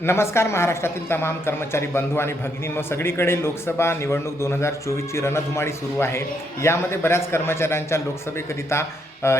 नमस्कार महाराष्ट्रातील तमाम कर्मचारी बंधू आणि भगिनींनो. सगळीकडे लोकसभा निवडणूक दोन हजार चोवीसची रणधुमाळी सुरू आहे. यामध्ये बऱ्याच कर्मचाऱ्यांच्या लोकसभेकरिता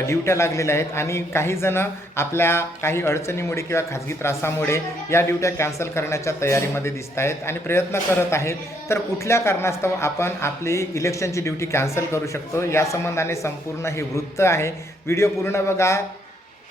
ड्युट्या लागलेल्या आहेत आणि काही जण आपल्या काही अडचणीमुळे किंवा खाजगी त्रासामुळे या ड्युट्या कॅन्सल करण्याच्या तयारीमध्ये दिसत आहेत आणि प्रयत्न करत आहेत. तर कुठल्या कारणास्तव आपण आपली इलेक्शनची ड्युटी कॅन्सल करू शकतो? या संबंधाने संपूर्ण हे वृत्त आहे. व्हिडिओ पूर्ण बघा.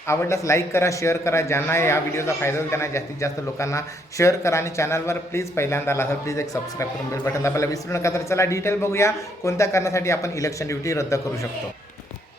आवडल्यास लाईक करा शेअर करा. ज्यांना या व्हिडिओचा फायदा होईल त्यांना जास्तीत जास्त लोकांना शेअर करा. आणि चॅनलवर प्लीज पहिल्यांदा आला तर प्लीज एक सबस्क्राईब करून बेल बटन दाबायला विसरू नका. तर चला डिटेल बघूया. कोणत्या कारणासाठी आपण इलेक्शन ड्युटी रद्द करू शकतो?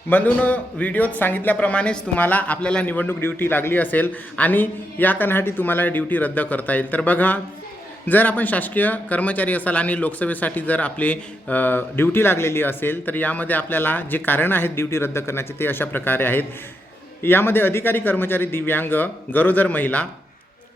बंधून व्हिडिओत सांगितल्याप्रमाणेच तुम्हाला आपल्याला निवडणूक ड्युटी लागली असेल आणि या कारणासाठी तुम्हाला ड्युटी रद्द करता येईल. तर बघा जर आपण शासकीय कर्मचारी असाल आणि लोकसभेसाठी जर आपली ड्युटी लागलेली असेल तर यामध्ये आपल्याला जे कारण आहेत ड्युटी रद्द करण्याचे ते अशा प्रकारे आहेत. यामध्ये अधिकारी कर्मचारी दिव्यांग गरोदर महिला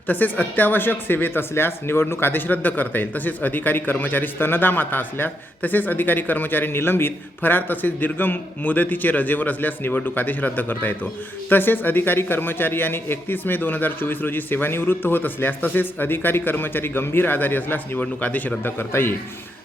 तसेच अत्यावश्यक सेवेत असल्यास निवडणूक आदेश रद्द करता येईल. तसेच अधिकारी कर्मचारी स्तनदा माता असल्यास तसेच अधिकारी कर्मचारी निलंबित फरार तसेच दीर्घ मुदतीचे रजेवर असल्यास निवडणूक आदेश रद्द करता येतो. तसेच अधिकारी कर्मचारी आणि एकतीस मे दोन हजार चोवीस रोजी सेवानिवृत्त होत असल्यास तसेच अधिकारी कर्मचारी गंभीर आजारी असल्यास निवडणूक आदेश रद्द करता येईल.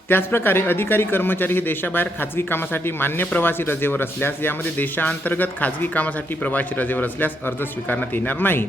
त्याचप्रकारे अधिकारी कर्मचारी हे देशाबाहेर खाजगी कामासाठी मान्य प्रवासी रजेवर असल्यास यामध्ये देशांतर्गत खाजगी कामासाठी प्रवासी रजेवर असल्यास अर्ज स्वीकारण्यात येणार नाही.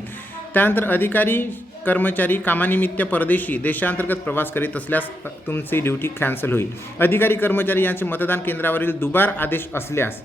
त्यानंतर अधिकारी कर्मचारी कामानिमित्त परदेशी देशांतर्गत प्रवास करीत असल्यास तुमची ड्युटी कॅन्सल होईल. अधिकारी कर्मचारी यांचे मतदान केंद्रावरील दुबार आदेश असल्यास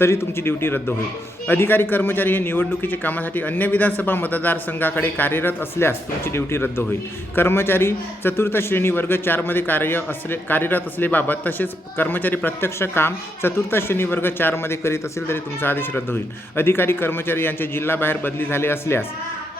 तरी तुमची ड्युटी रद्द होईल. अधिकारी कर्मचारी हे निवडणुकीच्या कामासाठी अन्य विधानसभा मतदारसंघाकडे कार्यरत असल्यास तुमची ड्युटी रद्द होईल. कर्मचारी चतुर्थ श्रेणी वर्ग चारमध्ये कार्य असले कार्यरत असलेबाबत तसेच कर्मचारी प्रत्यक्ष काम चतुर्थ श्रेणी वर्ग चारमध्ये करीत असेल तरी तुमचा आदेश रद्द होईल. अधिकारी कर्मचारी यांचे जिल्हाबाहेर बदली झाले असल्यास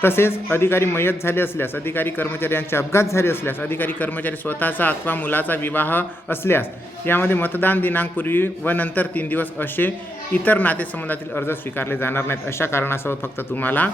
तसेच अधिकारी मयत झाले असल्यास अधिकारी कर्मचारी यांचे अपघात झाले असल्यास अधिकारी कर्मचारी स्वतःचा अथवा मुलाचा विवाह असल्यास यामध्ये मतदान दिनांकपूर्वी व नंतर तीन दिवस असे इतर नातेसंबंधातील अर्ज स्वीकारले जाणार नाहीत. अशा कारणासह फक्त तुम्हाला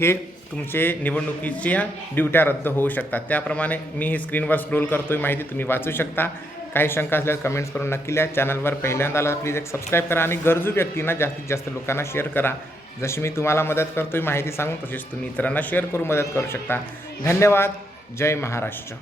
हे तुमचे निवडणुकीच्या ड्युट्या रद्द होऊ शकतात. त्याप्रमाणे मी ही स्क्रीनवर स्क्रोल करतोय माहिती तुम्ही वाचू शकता. काही शंका असल्यास कमेंट्स करून नक्की लिहा. चॅनलवर पहिल्यांदा आला प्लीज एक सबस्क्राईब करा आणि गरजू व्यक्तींना जास्तीत जास्त लोकांना शेअर करा. जशी मी तुम्हाला मदत करतोय माहिती सांगून तसेच तुम्ही इतरांना शेअर करून मदत करू शकता. धन्यवाद. जय महाराष्ट्र.